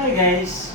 Hi guys!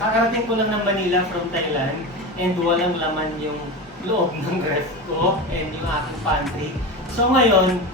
Kakarating ko lang ng Manila from Thailand and walang laman yung loob ng ref ko and yung aking pantry. So ngayon,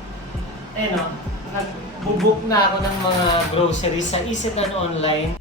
ayun o, nagbubook na ako ng mga groceries sa Isitan Online.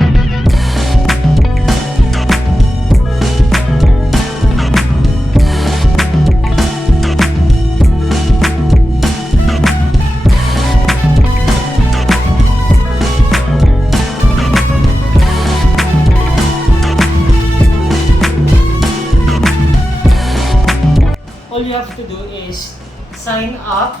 You have to do is sign up,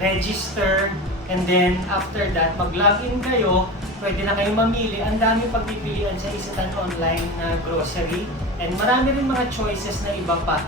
register, and then after that, mag-login kayo, pwede na kayong mamili. Ang dami pagpipilian sa Isitan Online na grocery and marami rin mga choices na iba pa.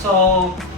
So,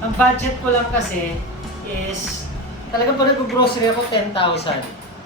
ang budget ko lang kasi is talagang pag nag-grocery ako 10,000.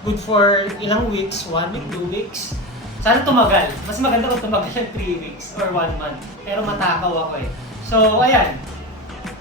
Good for ilang weeks, 1 week, 2 weeks. Sana tumagal. Mas maganda kung tumagal ng 3 weeks or 1 month. Pero matakaw ako eh. So, ayan.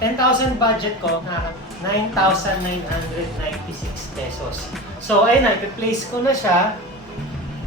10,000 budget ko na 9,996 pesos. So, ayun na, ipi-place ko na siya.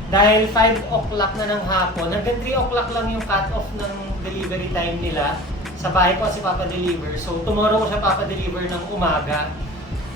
Dahil 5 o'clock na ng hapon, hanggang 3 o'clock lang yung cut-off ng delivery time nila. Sa bahay ko kasi papadeliver. So, tomorrow ko siya papadeliver ng umaga.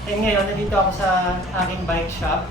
And ngayon, nandito ako sa aking bike shop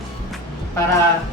para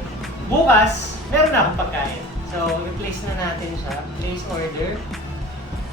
bukas, meron na akong pagkain. So, replace na natin siya. Place order.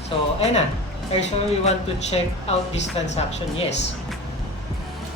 So, ayun na. Sure we want to check out this transaction? Yes.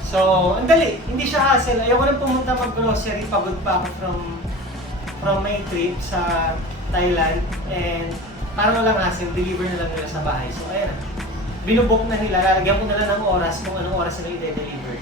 So, ang dali. Hindi siya hassle. Ayoko nang pumunta mag-grocery. Pagod pa ako from from my trip sa Thailand. And parang walang hassle. Deliver na lang nila sa bahay. So, ayun na. Binubook na nila. Lalagyan ko na lang ng oras kung anong oras nila i-deliver.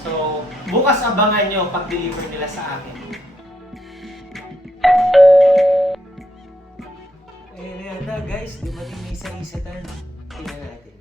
So, bukas abangan nyo pag-deliver nila sa akin. Ayan na guys, dumating na isa-isa tayo. Tingnan natin.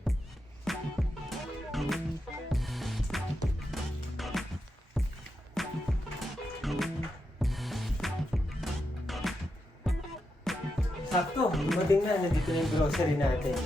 Sakto, dumating na. Nandito na yung grocery natin.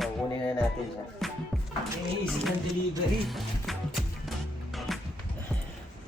So, kunin na natin siya. Iniisip ng delivery.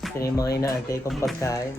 Ito na yung mga inaantay kong pagkain.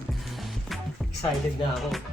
Excited na ako.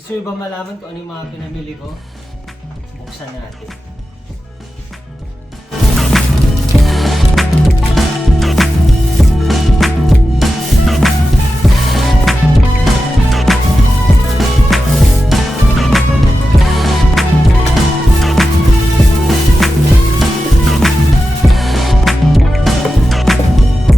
Gusto nyo ba malaman kung ano yung mga pinamili ko? Buksan natin.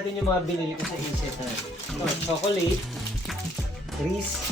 Natin yung mga binili ko sa Iset na. Ito, chocolate, Reese.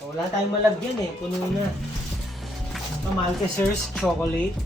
So, wala tayong malagyan eh, puno na. Ito, Maltesers chocolate,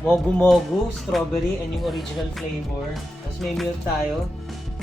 Mogu Mogu, strawberry, and yung original flavor. Tapos may milk tayo,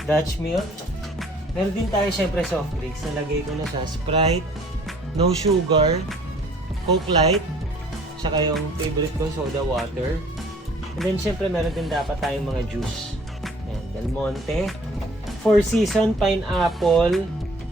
Dutch milk. Meron din tayo syempre soft drinks. Nalagay ko na siya. Sprite, no sugar, Coke Light, saka yung favorite ko, soda water. And then syempre meron din dapat tayong mga juice. Del Monte. Four Season, Pineapple,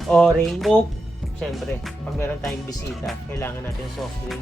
Orange, Coke. Syempre, pag meron tayong bisita, kailangan natin soft drink.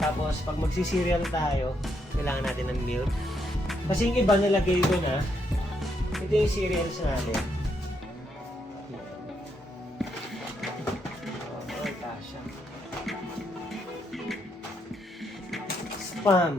Tapos, pag magsiserial tayo, kailangan natin ng milk. Kasi yung iba nilagay ko na, ito yung cereals natin. Oh. Spam.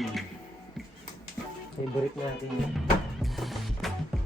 Favorite natin yun.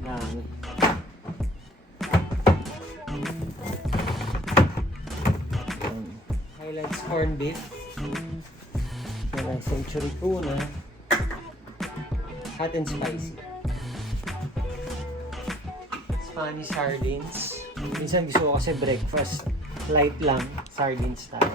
Yan. Highlights corned beef. Yan century tuna. Hot and spicy. Spanish sardines. Minsan gusto ko kasi breakfast. Light lang. Sardines tayo.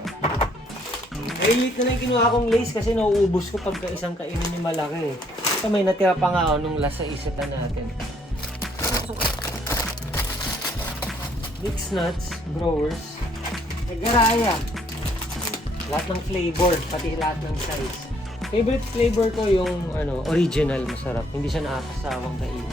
Ay, late na lang kinuha kong lace kasi nauubos ko pagka isang kainin yung malaki. Ito may natira pa nga ako nung last sa isitan natin. Mixed nuts, growers, garaya. Lahat ng flavor, pati lahat ng size. Favorite flavor ko yung ano, original, masarap. Hindi siya nakakasawang kainin.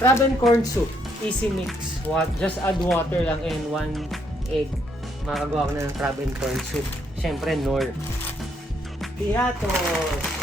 Crab and corn soup, easy mix. What, just add water lang and one egg. Makagawa ko na ng crab and corn soup. Siyempre, nor. Piatos.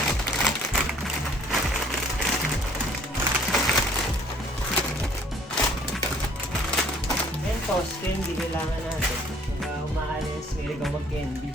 Toast candy, kailangan natin. Pagka umaalis, may ikaw mag-candy.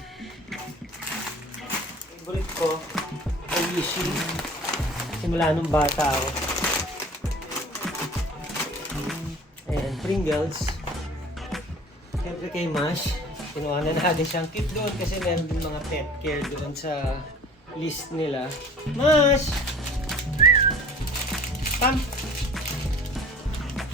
Favorite ko, Oishi. Simula nung bata ako. Ayan, Pringles. Siyempre kay Mash, kinuha na natin siyang kit doon kasi meron din mga pet care doon sa list nila. Mash! Come!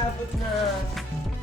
Inabot na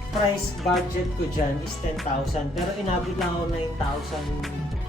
price budget ko dyan is 10,000 pero inabot lang ako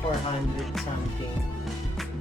9,400 something.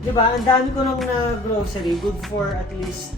Diba? Ang dami ko nang na grocery, good for at least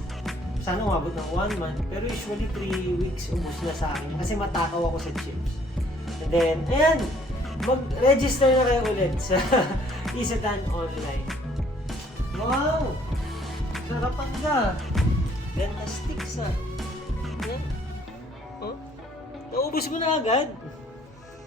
sana umabot ng 1 month, pero usually 3 weeks ubus na sa akin kasi matakaw ako sa chips. And then, ayan, mag-register na kayo ulit sa Isatan Online. Wow! Sarapan ka! Benta sticks ah. Naubos mo na agad.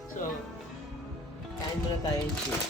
So, kain muna tayo yung chips.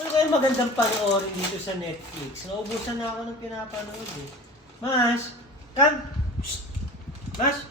Ano kaya magandang panoorin dito sa Netflix? Naubusan na ako ng pinapanood eh. Mas! Come! Shh! Mas!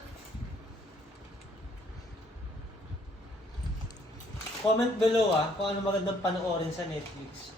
Comment below ah kung ano magandang panoorin sa Netflix.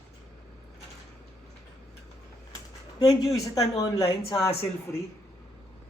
Thank you, Isatan Online sa hassle free.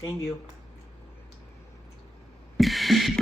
Thank you.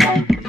Thank you.